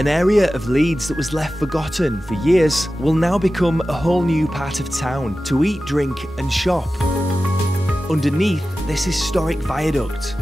An area of Leeds that was left forgotten for years will now become a whole new part of town to eat, drink, and shop. Underneath this historic viaduct,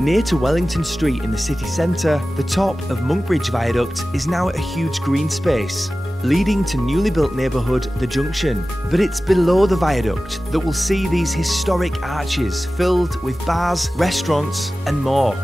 Near to Wellington Street in the city centre, the top of Monkbridge Viaduct is now a huge green space, leading to newly built neighbourhood The Junction. But it's below the viaduct that we'll see these historic arches filled with bars, restaurants, and more.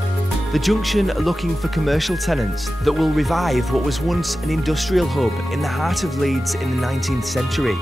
The Junction are looking for commercial tenants that will revive what was once an industrial hub in the heart of Leeds in the 19th century.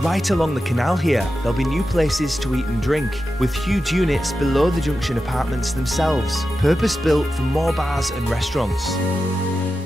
Right along the canal here, there'll be new places to eat and drink, with huge units below the junction apartments themselves, purpose built for more bars and restaurants.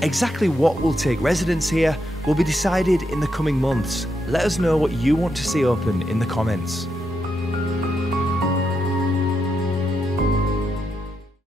Exactly what will take residents here will be decided in the coming months. Let us know what you want to see open in the comments.